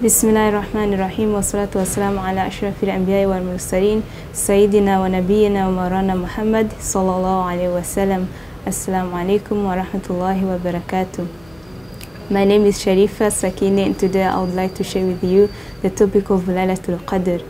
بسم الله الرحمن الرحيم والصلاة والسلام على أشرف الأنبياء والمرسلين سيدنا ونبينا ومولانا محمد صلى الله عليه وسلم السلام عليكم ورحمة الله وبركاته My name is Sharifa Sakine and today I would like to share with you the topic of Laylatul Qadr.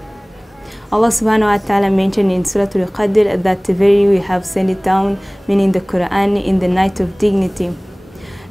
Allah subhanahu wa ta'ala mentioned in Surah Al-Qadr that verily we have sent it down, meaning the Quran, in the night of dignity.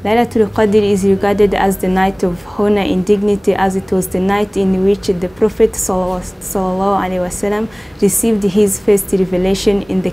Laylatul Qadr is regarded as the night of honor and dignity as it was the night in which the Prophet wasallam received his first revelation in the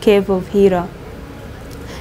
cave of Hira.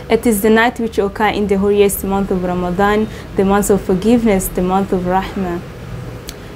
It is the night which occurs in the holiest month of Ramadan, the month of forgiveness, the month of Rahmah.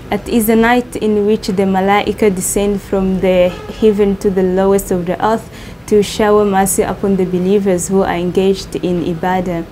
It is the night in which the Malaika descend from the heaven to the lowest of the earth to shower mercy upon the believers who are engaged in Ibadah.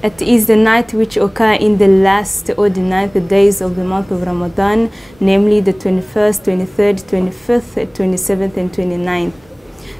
It is the night which occur in the last or the ninth days of the month of Ramadan, namely the 21st, 23rd, 25th, 27th, and 29th.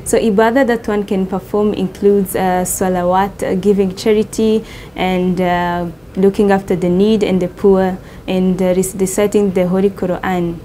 So ibadah that one can perform includes uh, salawat, uh, giving charity, and uh, looking after the need and the poor, and uh, reciting the Holy Quran.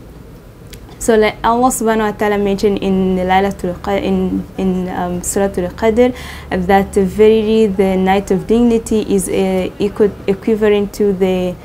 So Allah subhanahu wa ta'ala mentioned in Laylatul in in um, Surah Al-Qadr that verily the night of dignity is uh, equivalent to the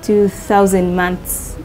2000 months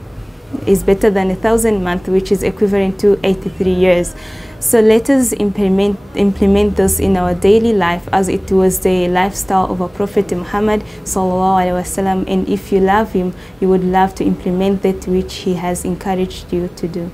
is better than a thousand months which is equivalent to 83 years so let us implement, implement this in our daily life as it was the lifestyle of our Prophet Muhammad wasallam. and if you love him, you would love to implement that which he has encouraged you to do.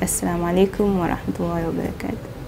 Assalamu alaikum wa rahmatullahi wa barakatuh.